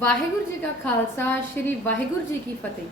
ਵਾਹਿਗੁਰੂ ਜੀ ਕਾ ਖਾਲਸਾ, ਸ੍ਰੀ ਵਾਹਿਗੁਰੂ ਜੀ ਕੀ ਫਤਿਹ।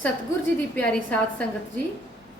ਸਤਿਗੁਰ ਜੀ ਦੀ ਪਿਆਰੀ ਸਾਧ ਸੰਗਤ ਜੀ,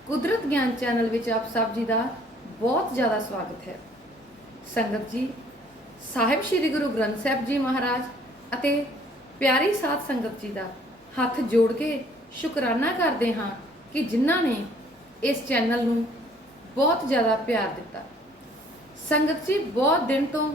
ਕੁਦਰਤ ਗਿਆਨ ਚੈਨਲ ਵਿੱਚ ਆਪ ਸਭ ਜੀ ਦਾ ਬਹੁਤ ਜ਼ਿਆਦਾ ਸਵਾਗਤ ਹੈ। ਸੰਗਤ ਜੀ, ਸਾਹਿਬ ਸ੍ਰੀ ਗੁਰੂ ਗ੍ਰੰਥ ਸਾਹਿਬ ਜੀ ਮਹਾਰਾਜ ਅਤੇ ਪਿਆਰੀ ਸਾਧ ਸੰਗਤ ਜੀ ਦਾ ਹੱਥ ਜੋੜ ਕੇ ਸ਼ੁਕਰਾਨਾ ਕਰਦੇ ਹਾਂ ਕਿ ਜਿਨ੍ਹਾਂ ਨੇ ਇਸ ਚੈਨਲ ਨੂੰ ਬਹੁਤ ਜ਼ਿਆਦਾ ਪਿਆਰ ਦਿੱਤਾ। ਸੰਗਤ ਜੀ, ਬਹੁਤ ਦਿਨ ਤੋਂ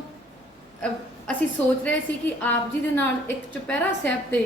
ਅਸੀਂ ਸੋਚ ਰਹੇ ਸੀ ਕਿ ਆਪ ਜੀ ਦੇ ਨਾਲ ਇੱਕ ਚੁਪਹਿਰਾ ਸਾਹਿਬ ਤੇ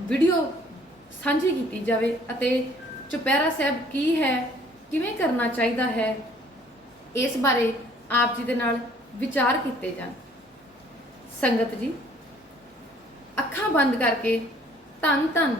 ਵੀਡੀਓ ਸਾਂਝੀ ਕੀਤੀ ਜਾਵੇ ਅਤੇ ਚੁਪਹਿਰਾ ਸਾਹਿਬ ਕੀ ਹੈ, ਕਿਵੇਂ ਕਰਨਾ ਚਾਹੀਦਾ ਹੈ, ਇਸ ਬਾਰੇ ਆਪ ਜੀ ਦੇ ਨਾਲ ਵਿਚਾਰ ਕੀਤੇ ਜਾਣ। ਸੰਗਤ ਜੀ, ਅੱਖਾਂ ਬੰਦ ਕਰਕੇ ਧੰਨ ਧੰਨ,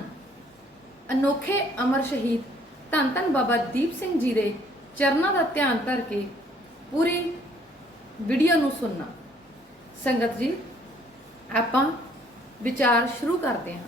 ਅਨੋਖੇ ਅਮਰ ਸ਼ਹੀਦ ਧੰਨ ਧੰਨ ਬਾਬਾ ਦੀਪ ਸਿੰਘ ਜੀ ਦੇ ਚਰਨਾਂ ਦਾ ਧਿਆਨ ਧਰ ਕੇ ਪੂਰੀ ਵੀਡੀਓ ਨੂੰ ਸੁਣਨਾ। ਸੰਗਤ ਜੀ, ਆਪਾਂ ਵਿਚਾਰ ਸ਼ੁਰੂ ਕਰਦੇ ਹਾਂ।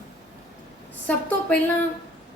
ਸਭ ਤੋਂ ਪਹਿਲਾਂ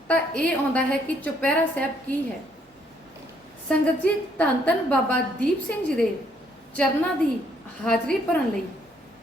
ਤਾਂ ਇਹ ਆਉਂਦਾ ਹੈ ਕਿ ਚੁਪਹਿਰਾ ਸਾਹਿਬ ਕੀ ਹੈ? ਸੰਗਤ ਜੀ, ਧੰਨ ਧੰਨ ਬਾਬਾ ਦੀਪ ਸਿੰਘ ਜੀ ਦੇ ਚਰਨਾਂ ਦੀ ਹਾਜ਼ਰੀ ਭਰਨ ਲਈ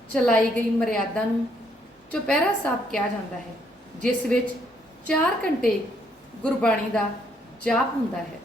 ਚਲਾਈ ਗਈ ਮਰਿਆਦਾ ਨੂੰ ਚੁਪਹਿਰਾ ਸਾਹਿਬ ਕਿਹਾ ਜਾਂਦਾ ਹੈ, ਜਿਸ ਵਿੱਚ 4 ਘੰਟੇ ਗੁਰਬਾਣੀ ਦਾ ਜਾਪ ਹੁੰਦਾ ਹੈ।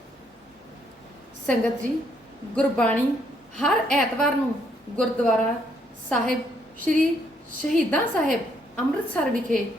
ਸੰਗਤ ਜੀ, ਗੁਰਬਾਣੀ ਹਰ ਐਤਵਾਰ ਨੂੰ ਗੁਰਦੁਆਰਾ ਸਾਹਿਬ, ਸ੍ਰੀ ਸ਼ਹੀਦਾਂ ਸਾਹਿਬ ਅੰਮ੍ਰਿਤਸਰ ਵਿਖੇ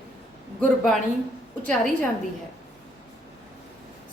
ਗੁਰਬਾਣੀ ਉਚਾਰੀ ਜਾਂਦੀ ਹੈ।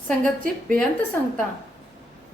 ਸੰਗਤ ਜੀ ਬੇਅੰਤ ਸੰਗਤਾਂ,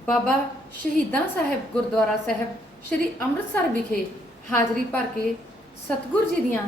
ਬਾਬਾ ਸ਼ਹੀਦਾਂ ਸਾਹਿਬ ਗੁਰਦੁਆਰਾ ਸਾਹਿਬ, ਸ੍ਰੀ ਅੰਮ੍ਰਿਤਸਰ ਵਿਖੇ ਹਾਜ਼ਰੀ ਭਰ ਕੇ ਸਤਿਗੁਰ ਜੀ ਦੀਆਂ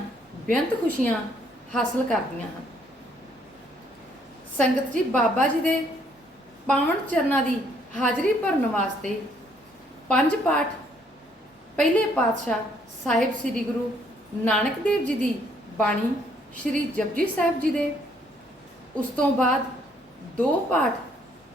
ਬੇਅੰਤ ਖੁਸ਼ੀਆਂ ਹਾਸਲ ਕਰਦੀਆਂ ਹਨ। ਸੰਗਤ ਜੀ ਬਾਬਾ ਜੀ ਦੇ ਪਾਵਨ ਚਰਨਾਂ ਦੀ ਹਾਜ਼ਰੀ ਭਰਨ ਵਾਸਤੇ ਪੰਜ ਪਾਠ ਪਹਿਲੇ ਪਾਤਸ਼ਾਹ ਸਾਹਿਬ ਸ੍ਰੀ ਗੁਰੂ ਨਾਨਕ ਦੇਵ ਜੀ ਦੀ ਬਾਣੀ ਸ੍ਰੀ ਜਪਜੀ ਸਾਹਿਬ ਜੀ ਦੇ। ਉਸ ਤੋਂ ਬਾਅਦ ਦੋ ਪਾਠ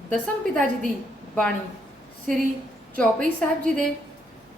ਦਸਮ ਪਿਤਾ ਜੀ ਦੀ ਬਾਣੀ ਸ੍ਰੀ ਚੌਪਈ ਸਾਹਿਬ ਜੀ ਦੇ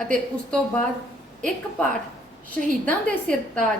ਅਤੇ ਉਸ ਤੋਂ ਬਾਅਦ ਇੱਕ ਪਾਠ ਸ਼ਹੀਦਾਂ ਦੇ ਸਿਰਤਾਜ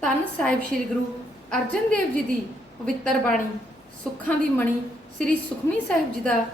ਧੰਨ ਸਾਹਿਬ ਸ੍ਰੀ ਗੁਰੂ ਅਰਜਨ ਦੇਵ ਜੀ ਦੀ ਪਵਿੱਤਰ ਬਾਣੀ ਸੁੱਖਾਂ ਦੀ ਮਣੀ ਸ੍ਰੀ ਸੁਖਮਨੀ ਸਾਹਿਬ ਜੀ ਦਾ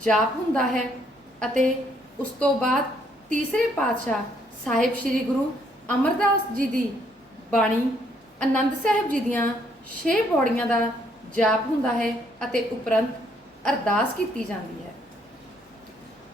ਜਾਪ ਹੁੰਦਾ ਹੈ ਅਤੇ ਉਸ ਤੋਂ ਬਾਅਦ ਤੀਸਰੇ ਪਾਤਸ਼ਾਹ ਸਾਹਿਬ ਸ੍ਰੀ ਗੁਰੂ ਅਮਰਦਾਸ ਜੀ ਦੀ ਬਾਣੀ ਆਨੰਦ ਸਾਹਿਬ ਜੀ ਦੀਆਂ ਛੇ ਪੌੜੀਆਂ ਦਾ ਜਾਪ ਹੁੰਦਾ ਹੈ ਅਤੇ ਉਪਰੰਤ ਅਰਦਾਸ ਕੀਤੀ ਜਾਂਦੀ ਹੈ।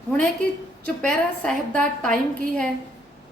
ਹੁਣ ਇਹ ਕਿ ਚੁਪਹਿਰਾ ਸਾਹਿਬ ਦਾ ਟਾਈਮ ਕੀ ਹੈ?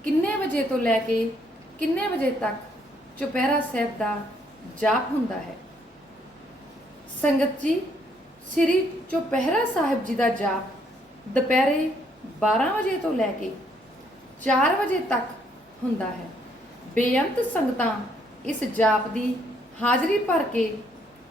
ਕਿੰਨੇ ਵਜੇ ਤੋਂ ਲੈ ਕੇ ਕਿੰਨੇ ਵਜੇ ਤੱਕ ਚੁਪਹਿਰਾ ਸਾਹਿਬ ਦਾ ਜਾਪ ਹੁੰਦਾ ਹੈ? ਸੰਗਤ ਜੀ, ਸ੍ਰੀ ਚੁਪਹਿਰਾ ਸਾਹਿਬ ਜੀ ਦਾ ਜਾਪ ਦੁਪਹਿਰੇ 12 ਵਜੇ ਤੋਂ ਲੈ ਕੇ 4 ਵਜੇ ਤੱਕ ਹੁੰਦਾ ਹੈ। ਬੇਅੰਤ ਸੰਗਤਾਂ ਇਸ ਜਾਪ ਦੀ ਹਾਜ਼ਰੀ ਭਰ ਕੇ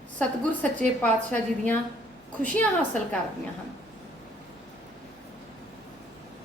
ਸਤਿਗੁਰ ਸੱਚੇ ਪਾਤਸ਼ਾਹ ਜੀ ਦੀਆਂ ਖੁਸ਼ੀਆਂ ਹਾਸਲ ਕਰਦੀਆਂ ਹਨ।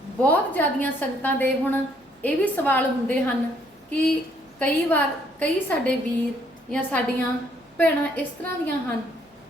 ਬਹੁਤ ਜ਼ਿਆਦੀਆਂ ਸੰਗਤਾਂ ਦੇ ਹੁਣ ਇਹ ਵੀ ਸਵਾਲ ਹੁੰਦੇ ਹਨ ਕਿ ਕਈ ਵਾਰ ਕਈ ਸਾਡੇ ਵੀਰ ਜਾਂ ਸਾਡੀਆਂ ਭੈਣਾਂ ਇਸ ਤਰ੍ਹਾਂ ਦੀਆਂ ਹਨ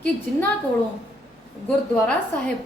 ਕਿ ਜਿਨ੍ਹਾਂ ਕੋਲੋਂ ਗੁਰਦੁਆਰਾ ਸਾਹਿਬ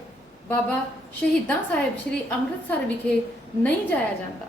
ਬਾਬਾ ਸ਼ਹੀਦਾਂ ਸਾਹਿਬ ਸ੍ਰੀ ਅੰਮ੍ਰਿਤਸਰ ਵਿਖੇ ਨਹੀਂ ਜਾਇਆ ਜਾਂਦਾ।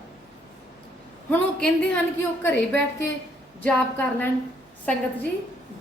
ਹੁਣ ਉਹ ਕਹਿੰਦੇ ਹਨ ਕਿ ਉਹ ਘਰੇ ਬੈਠ ਕੇ ਜਾਪ ਕਰ ਲੈਣ। ਸੰਗਤ ਜੀ,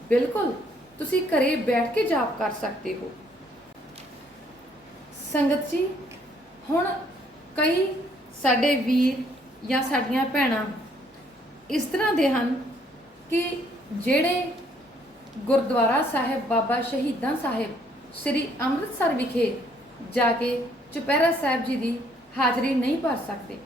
ਬਿਲਕੁਲ, ਤੁਸੀਂ ਘਰੇ ਬੈਠ ਕੇ ਜਾਪ ਕਰ ਸਕਦੇ ਹੋ। ਸੰਗਤ ਜੀ, ਹੁਣ ਕਈ ਸਾਡੇ ਵੀਰ ਜਾਂ ਸਾਡੀਆਂ ਭੈਣਾਂ ਇਸ ਤਰ੍ਹਾਂ ਦੇ ਹਨ ਕਿ ਜਿਹੜੇ ਗੁਰਦੁਆਰਾ ਸਾਹਿਬ ਬਾਬਾ ਸ਼ਹੀਦਾਂ ਸਾਹਿਬ ਸ੍ਰੀ ਅੰਮ੍ਰਿਤਸਰ ਵਿਖੇ ਜਾ ਕੇ ਚੁਪਹਿਰਾ ਸਾਹਿਬ ਜੀ ਦੀ ਹਾਜ਼ਰੀ ਨਹੀਂ ਭਰ ਸਕਦੇ।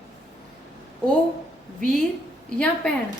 ਉਹ ਵੀਰ ਜਾਂ ਭੈਣ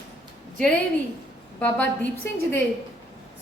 ਜਿਹੜੇ ਵੀ ਬਾਬਾ ਦੀਪ ਸਿੰਘ ਜੀ ਦੇ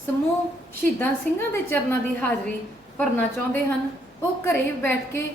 ਸਮੂਹ ਸ਼ਹੀਦਾਂ ਸਿੰਘਾਂ ਦੇ ਚਰਨਾਂ ਦੀ ਹਾਜ਼ਰੀ ਭਰਨਾ ਚਾਹੁੰਦੇ ਹਨ, ਉਹ ਘਰੇ ਬੈਠ ਕੇ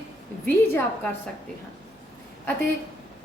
ਵੀ ਜਾਪ ਕਰ ਸਕਦੇ ਹਨ ਅਤੇ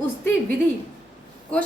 ਉਸ ਦੀ ਵਿਧੀ ਕੁਝ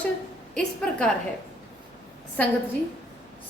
ਇਸ ਪ੍ਰਕਾਰ ਹੈ। ਸੰਗਤ ਜੀ,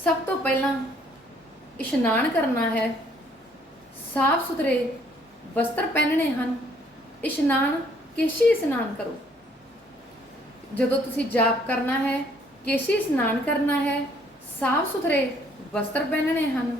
ਸਭ ਤੋਂ ਪਹਿਲਾਂ ਇਸ਼ਨਾਨ ਕਰਨਾ ਹੈ, ਸਾਫ਼ ਸੁਥਰੇ ਵਸਤਰ ਪਹਿਨਣੇ ਹਨ, ਇਸ਼ਨਾਨ ਕੇਸ਼ੀ ਇਸ਼ਨਾਨ ਕਰੋ। ਜਦੋਂ ਤੁਸੀਂ ਜਾਪ ਕਰਨਾ ਹੈ, ਕੇਸ਼ੀ ਇਸ਼ਨਾਨ ਕਰਨਾ ਹੈ ਸਾਫ਼ ਸੁਥਰੇ ਵਸਤਰ ਪਹਿਨਣੇ ਹਨ,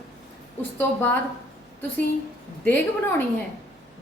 ਉਸ ਤੋਂ ਬਾਅਦ ਤੁਸੀਂ ਦੇਗ ਬਣਾਉਣੀ ਹੈ,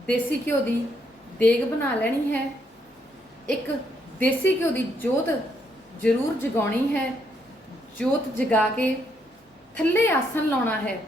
ਦੇਸੀ ਘਿਓ ਦੀ ਦੇਗ ਬਣਾ ਲੈਣੀ ਹੈ। ਇੱਕ ਦੇਸੀ ਘਿਓ ਦੀ ਜੋਤ ਜ਼ਰੂਰ ਜਗਾਉਣੀ ਹੈ, ਜੋਤ ਜਗਾ ਕੇ ਥੱਲੇ ਆਸਨ ਲਾਉਣਾ ਹੈ।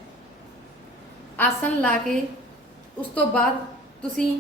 ਆਸਨ ਲਾ ਕੇ ਉਸ ਤੋਂ ਬਾਅਦ ਤੁਸੀਂ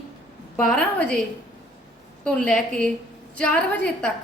12 ਵਜੇ ਤੋਂ ਲੈ ਕੇ 4 ਵਜੇ ਤੱਕ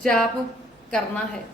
ਜਾਪ ਕਰਨਾ ਹੈ।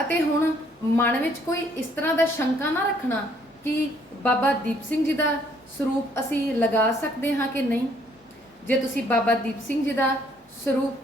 ਅਤੇ ਹੁਣ ਮਨ ਵਿੱਚ ਕੋਈ ਇਸ ਤਰ੍ਹਾਂ ਦਾ ਸ਼ੰਕਾ ਨਾ ਰੱਖਣਾ ਕਿ ਬਾਬਾ ਦੀਪ ਸਿੰਘ ਜੀ ਦਾ ਸਰੂਪ ਅਸੀਂ ਲਗਾ ਸਕਦੇ ਹਾਂ ਕਿ ਨਹੀਂ। ਜੇ ਤੁਸੀਂ ਬਾਬਾ ਦੀਪ ਸਿੰਘ ਜੀ ਦਾ ਸਰੂਪ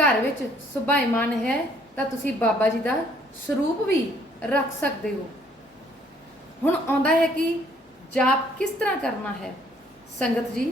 ਘਰ ਵਿੱਚ ਸੁਭਾਇਮਾਨ ਹੈ, ਤਾਂ ਤੁਸੀਂ ਬਾਬਾ ਜੀ ਦਾ ਸਰੂਪ ਵੀ ਰੱਖ ਸਕਦੇ ਹੋ। ਹੁਣ ਆਉਂਦਾ ਹੈ ਕਿ ਜਾਪ ਕਿਸ ਤਰ੍ਹਾਂ ਕਰਨਾ ਹੈ? ਸੰਗਤ ਜੀ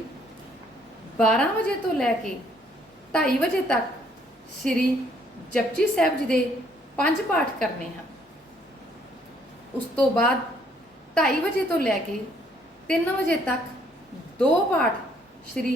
12 ਵਜੇ ਤੋਂ ਲੈ ਕੇ 2:30 ਵਜੇ ਤੱਕ ਸ੍ਰੀ ਜਪਜੀ ਸਾਹਿਬ ਜੀ ਦੇ ਪੰਜ ਪਾਠ ਕਰਨੇ ਹਨ। ਉਸ ਤੋਂ ਬਾਅਦ 2:30 ਵਜੇ ਤੋਂ ਲੈ ਕੇ 3 ਵਜੇ ਤੱਕ ਦੋ ਪਾਠ ਸ੍ਰੀ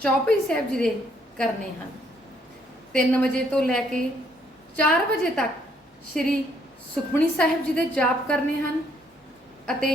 ਚੌਪਈ ਸਾਹਿਬ ਜੀ ਦੇ ਕਰਨੇ ਹਨ। 3 ਵਜੇ ਤੋਂ ਲੈ ਕੇ 4 ਵਜੇ ਤੱਕ ਸ੍ਰੀ ਸੁਖਮਣੀ ਸਾਹਿਬ ਜੀ ਦੇ ਜਾਪ ਕਰਨੇ ਹਨ ਅਤੇ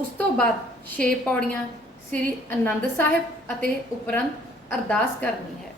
ਉਸ ਤੋਂ ਬਾਅਦ ਛੇ ਪੌੜੀਆਂ ਸ੍ਰੀ ਆਨੰਦ ਸਾਹਿਬ ਅਤੇ ਉਪਰੰਤ ਅਰਦਾਸ ਕਰਨੀ ਹੈ।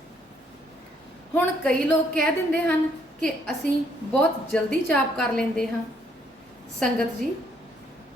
ਹੁਣ ਕਈ ਲੋਕ ਕਹਿ ਦਿੰਦੇ ਹਨ ਕਿ ਅਸੀਂ ਬਹੁਤ ਜਲਦੀ ਜਾਪ ਕਰ ਲੈਂਦੇ ਹਾਂ। ਸੰਗਤ ਜੀ,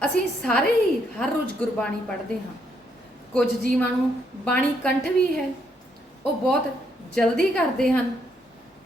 ਅਸੀਂ ਸਾਰੇ ਹੀ ਹਰ ਰੋਜ਼ ਗੁਰਬਾਣੀ ਪੜ੍ਹਦੇ ਹਾਂ। ਕੁਝ ਜੀਵਾਂ ਨੂੰ ਬਾਣੀ ਕੰਠ ਵੀ ਹੈ। ਉਹ ਬਹੁਤ ਜਲਦੀ ਕਰਦੇ ਹਨ।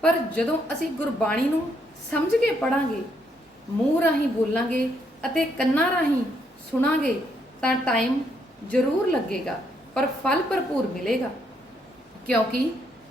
ਪਰ ਜਦੋਂ ਅਸੀਂ ਗੁਰਬਾਣੀ ਨੂੰ ਸਮਝ ਕੇ ਪੜਾਂਗੇ ਮੂੰਹ ਰਾਹੀਂ ਬੋਲਾਂਗੇ ਅਤੇ ਕੰਨਾਂ ਰਾਹੀਂ ਸੁਣਾਂਗੇ ਤਾਂ ਟਾਈਮ ਜ਼ਰੂਰ ਲੱਗੇਗਾ, ਪਰ ਫਲ ਭਰਪੂਰ ਮਿਲੇਗਾ। ਕਿਉਂਕਿ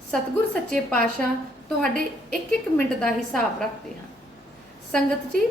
ਸਤਿਗੁਰ ਸੱਚੇ ਪਾਤਸ਼ਾਹ ਤੁਹਾਡੇ ਇੱਕ ਇੱਕ ਮਿੰਟ ਦਾ ਹਿਸਾਬ ਰੱਖਦੇ ਹਨ। ਸੰਗਤ ਜੀ,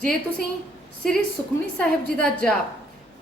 ਜੇ ਤੁਸੀਂ ਸ੍ਰੀ ਸੁਖਮਨੀ ਸਾਹਿਬ ਜੀ ਦਾ ਜਾਪ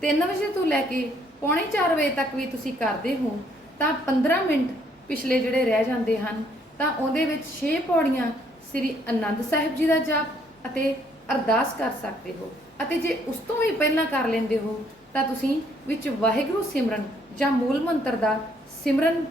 3 ਵਜੇ ਤੋਂ ਲੈ ਕੇ ਪੌਣੇ 4 ਵਜੇ ਤੱਕ ਵੀ ਤੁਸੀਂ ਕਰਦੇ ਹੋ, ਤਾਂ 15 ਮਿੰਟ ਪਿਛਲੇ ਜਿਹੜੇ ਰਹਿ ਜਾਂਦੇ ਹਨ, ਤਾਂ ਉਹਦੇ ਵਿੱਚ 6 ਪੌੜੀਆਂ ਸ੍ਰੀ ਆਨੰਦ ਸਾਹਿਬ ਜੀ ਦਾ ਜਾਪ ਅਤੇ ਅਰਦਾਸ ਕਰ ਸਕਦੇ ਹੋ। ਅਤੇ ਜੇ ਉਸ ਤੋਂ ਵੀ ਪਹਿਲਾਂ ਕਰ ਲੈਂਦੇ ਹੋ, ਤਾਂ ਤੁਸੀਂ ਵਿੱਚ ਵਾਹਿਗੁਰੂ ਸਿਮਰਨ ਜਾਂ ਮੂਲ ਮੰਤਰ ਦਾ ਸਿਮਰਨ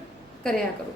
ਕਰਿਆ ਕਰੋ।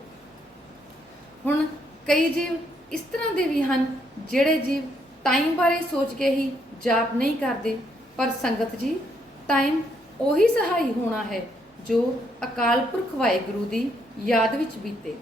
ਹੁਣ ਕਈ ਜੀਵ ਇਸ ਤਰ੍ਹਾਂ ਦੇ ਵੀ ਹਨ, ਜਿਹੜੇ ਜੀਵ ਟਾਈਮ ਬਾਰੇ ਸੋਚ ਕੇ ਹੀ ਜਾਪ ਨਹੀਂ ਕਰਦੇ, ਪਰ ਸੰਗਤ ਜੀ ਟਾਈਮ ਉਹੀ ਸਹਾਈ ਹੋਣਾ ਹੈ ਜੋ ਅਕਾਲ ਪੁਰਖ ਵਾਹਿਗੁਰੂ ਦੀ ਯਾਦ ਵਿੱਚ ਬੀਤੇ।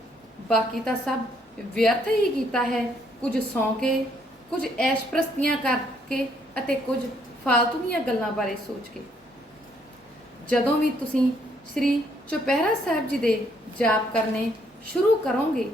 ਬਾਕੀ ਤਾਂ ਸਭ ਵਿਅਰਥ ਹੀ ਕੀਤਾ ਹੈ, ਕੁਝ ਸੌਂ ਕੇ, ਕੁਝ ਐਸ਼ ਪ੍ਰਸਤੀਆਂ ਕਰਕੇ ਅਤੇ ਕੁਝ ਫਾਲਤੂ ਦੀਆਂ ਗੱਲਾਂ ਬਾਰੇ ਸੋਚ ਕੇ। ਜਦੋਂ ਵੀ ਤੁਸੀਂ ਸ੍ਰੀ ਚੁਪਹਿਰਾ ਸਾਹਿਬ ਜੀ ਦੇ ਜਾਪ ਕਰਨੇ ਸ਼ੁਰੂ ਕਰੋਗੇ,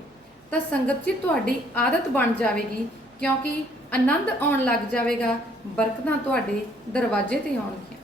ਤਾਂ ਸੰਗਤ ਜੀ ਤੁਹਾਡੀ ਆਦਤ ਬਣ ਜਾਵੇਗੀ, ਕਿਉਂਕਿ ਆਨੰਦ ਆਉਣ ਲੱਗ ਜਾਵੇਗਾ, ਬਰਕਤਾਂ ਤੁਹਾਡੇ ਦਰਵਾਜ਼ੇ ਤੇ ਆਉਣਗੀਆਂ।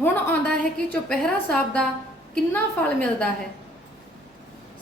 ਹੁਣ ਆਉਂਦਾ ਹੈ ਕਿ ਚੁਪਹਿਰਾ ਸਾਹਿਬ ਦਾ ਕਿੰਨਾ ਫਲ ਮਿਲਦਾ ਹੈ।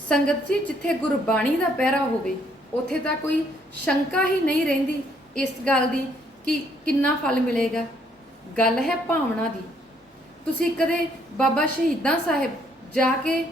ਸੰਗਤ ਜੀ ਜਿੱਥੇ ਗੁਰਬਾਣੀ ਦਾ ਪਹਿਰਾ ਹੋਵੇ, ਉੱਥੇ ਤਾਂ ਕੋਈ ਸ਼ੰਕਾ ਹੀ ਨਹੀਂ ਰਹਿੰਦੀ ਇਸ ਗੱਲ ਦੀ। ਕਿ ਕਿੰਨਾ ਫਲ ਮਿਲੇਗਾ? ਗੱਲ ਹੈ ਭਾਵਨਾ ਦੀ। ਤੁਸੀਂ ਕਦੇ ਬਾਬਾ ਸ਼ਹੀਦਾਂ ਸਾਹਿਬ ਜਾ ਕੇ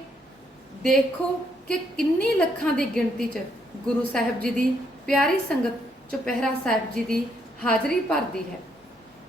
ਦੇਖੋ ਕਿ ਕਿੰਨੀ ਲੱਖਾਂ ਦੀ ਗਿਣਤੀ 'ਚ ਗੁਰੂ ਸਾਹਿਬ ਜੀ ਦੀ, ਪਿਆਰੀ ਸੰਗਤ ਚੁਪਹਿਰਾ ਸਾਹਿਬ ਜੀ ਦੀ ਹਾਜ਼ਰੀ ਭਰਦੀ ਹੈ?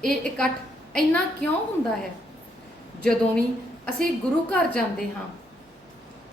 ਇਹ ਇਕੱਠ ਇੰਨਾ ਕਿਉਂ ਹੁੰਦਾ ਹੈ? ਜਦੋਂ ਵੀ ਅਸੀਂ ਗੁਰੂ ਘਰ ਜਾਂਦੇ ਹਾਂ,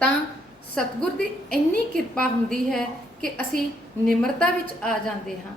ਤਾਂ ਸਤਿਗੁਰ ਦੀ ਇੰਨੀ ਕਿਰਪਾ ਹੁੰਦੀ ਹੈ ਕਿ ਅਸੀਂ ਨਿਮਰਤਾ ਵਿੱਚ ਆ ਜਾਂਦੇ ਹਾਂ।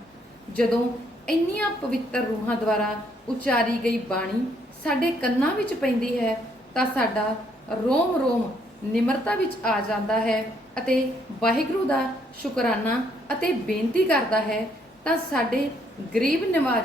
ਜਦੋਂ ਇੰਨੀਆਂ ਪਵਿੱਤਰ ਰੂਹਾਂ ਦੁਆਰਾ ਉਚਾਰੀ ਗਈ ਬਾਣੀ ਸਾਡੇ ਕੰਨਾਂ ਵਿੱਚ ਪੈਂਦੀ ਹੈ ਤਾਂ ਸਾਡਾ ਰੋਮ ਰੋਮ ਨਿਮਰਤਾ ਵਿੱਚ ਆ ਜਾਂਦਾ ਹੈ ਅਤੇ ਵਾਹਿਗੁਰੂ ਦਾ ਸ਼ੁਕਰਾਨਾ ਅਤੇ ਬੇਨਤੀ ਕਰਦਾ ਹੈ ਤਾਂ ਸਾਡੇ ਗਰੀਬ ਨਿਵਾਜ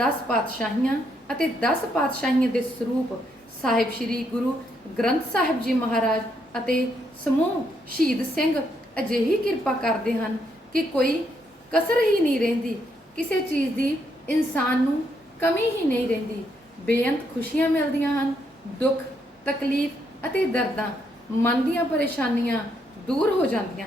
10 ਪਾਤਸ਼ਾਹੀਆਂ ਅਤੇ 10 ਪਾਤਸ਼ਾਹੀਆਂ ਦੇ ਸਰੂਪ ਸਾਹਿਬ ਸ੍ਰੀ ਗੁਰੂ ਗ੍ਰੰਥ ਸਾਹਿਬ ਜੀ ਮਹਾਰਾਜ ਅਤੇ ਸਮੂਹ ਸ਼ਹੀਦ ਸਿੰਘ ਅਜਿਹੀ ਕਿਰਪਾ ਕਰਦੇ ਹਨ ਕਿ ਕੋਈ ਕਸਰ ਹੀ ਨਹੀਂ ਰਹਿੰਦੀ ਕਿਸੇ ਚੀਜ਼ ਦੀ ਇਨਸਾਨ ਨੂੰ ਕਮੀ ਹੀ ਨਹੀਂ ਰਹਿੰਦੀ। ਬੇਅੰਤ ਖੁਸ਼ੀਆਂ ਮਿਲਦੀਆਂ ਹਨ, ਦੁੱਖ, ਤਕਲੀਫ ਅਤੇ ਦਰਦਾਂ ਮਨ ਦੀਆਂ ਪਰੇਸ਼ਾਨੀਆਂ ਦੂਰ ਹੋ ਜਾਂਦੀਆਂ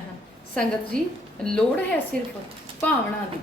ਹਨ। ਸੰਗਤ ਜੀ, ਲੋੜ ਹੈ ਸਿਰਫ ਭਾਵਨਾ ਦੀ।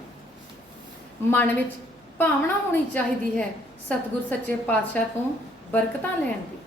ਮਨ ਵਿੱਚ ਭਾਵਨਾ ਹੋਣੀ ਚਾਹੀਦੀ ਹੈ ਸਤਿਗੁਰ ਸੱਚੇ ਪਾਤਸ਼ਾਹ ਤੋਂ ਬਰਕਤਾਂ ਲੈਣ ਦੀ।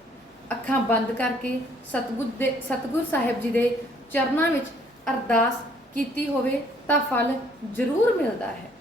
ਅੱਖਾਂ ਬੰਦ ਕਰਕੇ ਸਤਿਗੁਰ ਦੇ, ਸਤਿਗੁਰ ਸਾਹਿਬ ਜੀ ਦੇ ਚਰਨਾਂ ਵਿੱਚ ਅਰਦਾਸ ਕੀਤੀ ਹੋਵੇ ਤਾਂ ਫਲ ਜ਼ਰੂਰ ਮਿਲਦਾ ਹੈ।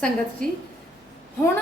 ਸੰਗਤ ਜੀ, ਹੁਣ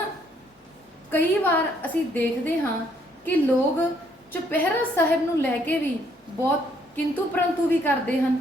ਕਈ ਵਾਰ ਅਸੀਂ ਦੇਖਦੇ ਹਾਂ ਕਿ ਲੋਕ ਚੁਪਹਿਰਾ ਸਾਹਿਬ ਨੂੰ ਲੈ ਕੇ ਵੀ ਬਹੁਤ ਕਿੰਤੂ ਪਰੰਤੂ ਵੀ ਕਰਦੇ ਹਨ,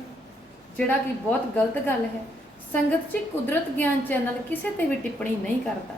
ਜਿਹੜਾ ਕਿ ਬਹੁਤ ਗਲਤ ਗੱਲ ਹੈ। ਸੰਗਤ ਜੀ, ਕੁਦਰਤ ਗਿਆਨ ਚੈਨਲ ਕਿਸੇ ਤੇ ਵੀ ਟਿੱਪਣੀ ਨਹੀਂ ਕਰਦਾ।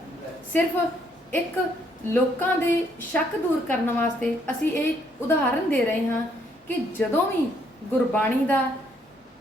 ਸਿਰਫ ਇੱਕ ਲੋਕਾਂ ਦੇ ਸ਼ੱਕ ਦੂਰ ਕਰਨ ਵਾਸਤੇ ਅਸੀਂ ਇਹ ਉਦਾਹਰਨ ਦੇ ਰਹੇ ਹਾਂ ਕਿ ਜਦੋਂ ਵੀ ਗੁਰਬਾਣੀ ਦਾ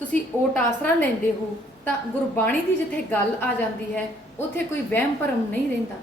ਤੁਸੀਂ ਓਟ ਆਸਰਾ ਲੈਂਦੇ ਹੋ ਤਾਂ ਗੁਰਬਾਣੀ ਦੀ ਜਿੱਥੇ ਗੱਲ ਆ ਜਾਂਦੀ ਹੈ, ਉੱਥੇ ਕੋਈ ਵਹਿਮ ਭਰਮ ਨਹੀਂ ਰਹਿੰਦਾ।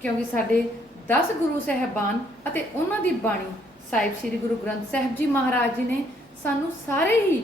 ਕਿਉਂਕਿ ਸਾਡੇ 10 ਗੁਰੂ ਸਹਿਬਾਨ ਅਤੇ ਉਹਨਾਂ ਦੀ ਬਾਣੀ, ਸਾਹਿਬ ਸ੍ਰੀ ਗੁਰੂ ਗ੍ਰੰਥ ਸਾਹਿਬ ਜੀ ਮਹਾਰਾਜ ਜੀ ਨੇ ਸਾਨੂੰ ਸਾਰੇ ਹੀ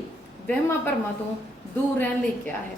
ਵਹਿਮਾਂ ਭਰਮਾਂ ਤੋਂ ਦੂਰ ਰਹਿਣ ਲਈ ਕਿਹਾ ਹੈ।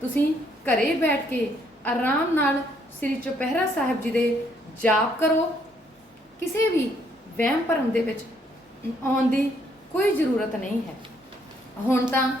ਤੁਸੀਂ ਘਰੇ ਬੈਠ ਕੇ ਆਰਾਮ ਨਾਲ ਸ੍ਰੀ ਚੁਪਹਿਰਾ ਸਾਹਿਬ ਜੀ ਦੇ ਜਾਪ ਕਰੋ। ਕਿਸੇ ਵੀ ਵਹਿਮ ਭਰਮ ਦੇ ਵਿੱਚ ਆਉਣ ਦੀ ਕੋਈ ਜ਼ਰੂਰਤ ਨਹੀਂ ਹੈ। ਹੁਣ ਤਾਂ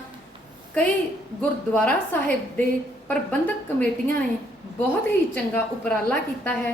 ਕਈ ਗੁਰਦੁਆਰਾ ਸਾਹਿਬ ਦੇ ਪ੍ਰਬੰਧਕ ਕਮੇਟੀਆਂ ਨੇ ਬਹੁਤ ਹੀ ਚੰਗਾ ਉਪਰਾਲਾ ਕੀਤਾ ਹੈ।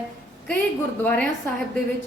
ਕਈ ਗੁਰਦੁਆਰਿਆਂ ਸਾਹਿਬ ਦੇ ਵਿੱਚ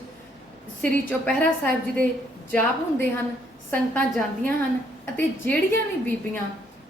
ਸ੍ਰੀ ਚੁਪਹਿਰਾ ਸਾਹਿਬ ਜੀ ਦੇ ਜਾਪ ਹੁੰਦੇ ਹਨ, ਸੰਗਤਾਂ ਜਾਂਦੀਆਂ ਹਨ ਅਤੇ ਜਿਹੜੀਆਂ ਵੀ ਬੀਬੀਆਂ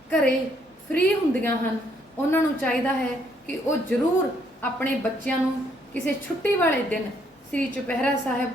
ਘਰੇ ਫ੍ਰੀ ਹੁੰਦੀਆਂ ਹਨ, ਉਹਨਾਂ ਨੂੰ ਚਾਹੀਦਾ ਹੈ ਕਿ ਉਹ ਜ਼ਰੂਰ ਆਪਣੇ ਬੱਚਿਆਂ ਨੂੰ ਕਿਸੇ ਛੁੱਟੀ ਵਾਲੇ ਦਿਨ ਸ੍ਰੀ ਚੁਪਹਿਰਾ ਸਾਹਿਬ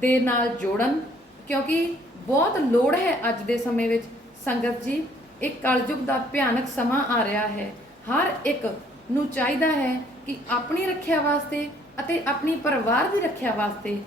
ਦੇ ਨਾਲ ਜੋੜਨ ਕਿਉਂਕਿ ਬਹੁਤ ਲੋੜ ਹੈ ਅੱਜ ਦੇ ਸਮੇਂ ਵਿੱਚ ਸੰਗਤ ਜੀ। ਇਹ ਕਲਯੁਗ ਦਾ ਭਿਆਨਕ ਸਮਾਂ ਆ ਰਿਹਾ ਹੈ। ਹਰ ਇੱਕ ਨੂੰ ਚਾਹੀਦਾ ਹੈ ਕਿ ਆਪਣੀ ਰੱਖਿਆ ਵਾਸਤੇ ਅਤੇ ਆਪਣੀ ਪਰਿਵਾਰ ਦੀ ਰੱਖਿਆ ਵਾਸਤੇ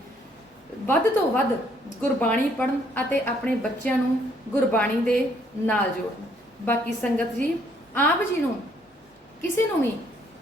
ਵੱਧ ਤੋਂ ਵੱਧ ਗੁਰਬਾਣੀ ਪੜਨ ਅਤੇ ਆਪਣੇ ਬੱਚਿਆਂ ਨੂੰ ਗੁਰਬਾਣੀ ਦੇ ਨਾਲ ਜੋੜਨ। ਬਾਕੀ ਸੰਗਤ ਜੀ, ਆਪ ਜੀ ਨੂੰ, ਕਿਸੇ ਨੂੰ ਵੀ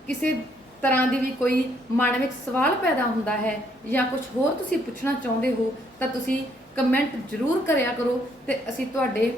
ਕਿਸੇ ਤਰ੍ਹਾਂ ਦੀ ਵੀ ਕੋਈ ਮਨ ਵਿੱਚ ਸਵਾਲ ਪੈਦਾ ਹੁੰਦਾ ਹੈ ਜਾਂ ਕੁਝ ਹੋਰ ਤੁਸੀਂ ਪੁੱਛਣਾ ਚਾਹੁੰਦੇ ਹੋ ਤਾਂ ਤੁਸੀਂ ਕਮੈਂਟ ਜ਼ਰੂਰ ਕਰਿਆ ਕਰੋ ਤੇ ਅਸੀਂ ਤੁਹਾਡੇ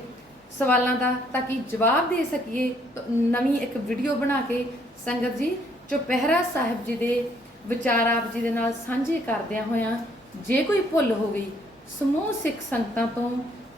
ਸਵਾਲਾਂ ਦਾ, ਤਾਂ ਕਿ ਜਵਾਬ ਦੇ ਸਕੀਏ ਨਵੀਂ ਇੱਕ ਵੀਡੀਓ ਬਣਾ ਕੇ ਸੰਗਤ ਜੀ ਚੁਪਹਿਰਾ ਸਾਹਿਬ ਜੀ ਦੇ ਵਿਚਾਰ ਆਪ ਜੀ ਦੇ ਨਾਲ ਸਾਂਝੇ ਕਰਦਿਆਂ ਹੋਇਆਂ, ਜੇ ਕੋਈ ਭੁੱਲ ਹੋ ਗਈ ਸਮੂਹ ਸਿੱਖ ਸੰਗਤਾਂ ਤੋਂ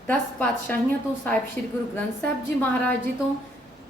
10 ਪਾਤਸ਼ਾਹੀਆਂ ਤੋਂ, ਸਾਹਿਬ ਸ੍ਰੀ ਗੁਰੂ ਗ੍ਰੰਥ ਸਾਹਿਬ ਜੀ ਮਹਾਰਾਜ ਜੀ ਤੋਂ,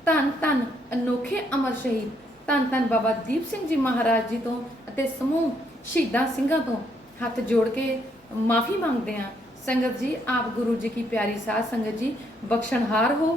ਧੰਨ ਧੰਨ ਅਨੋਖੇ ਅਮਰ ਸ਼ਹੀਦ, ਧੰਨ ਧੰਨ ਬਾਬਾ ਦੀਪ ਸਿੰਘ ਜੀ ਮਹਾਰਾਜ ਜੀ ਤੋਂ ਅਤੇ ਸਮੂਹ ਸ਼ਹੀਦਾਂ ਸਿੰਘਾਂ ਤੋਂ ਹੱਥ ਜੋੜ ਕੇ ਮਾਫੀ ਮੰਗਦੇ ਹਾਂ। ਸੰਗਤ ਜੀ, ਆਪ ਗੁਰੂ ਜੀ ਕੀ ਪਿਆਰੀ ਸਾਧ ਸੰਗਤ ਜੀ, ਬਖਸ਼ਣਹਾਰ ਹੋ।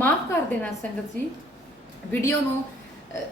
ਮਾਫ ਕਰ ਦੇਣਾ ਸੰਗਤ ਜੀ। ਵੀਡੀਓ ਨੂੰ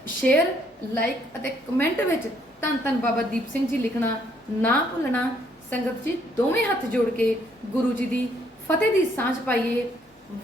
ਸ਼ੇਅਰ ਲਾਈਕ ਅਤੇ ਕਮੈਂਟ ਵਿੱਚ ਧੰਨ ਧੰਨ ਬਾਬਾ ਦੀਪ ਸਿੰਘ ਜੀ ਲਿਖਣਾ ਨਾ ਭੁੱਲਣਾ। ਸੰਗਤ ਜੀ, ਦੋਵੇਂ ਹੱਥ ਜੋੜ ਕੇ ਗੁਰੂ ਜੀ ਦੀ ਫਤਿਹ ਦੀ ਸਾਂਝ ਪਾਈਏ।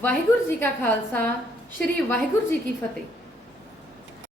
ਵਾਹਿਗੁਰੂ ਜੀ ਕਾ ਖਾਲਸਾ, ਸ੍ਰੀ ਵਾਹਿਗੁਰੂ ਜੀ ਕੀ ਫਤਿਹ।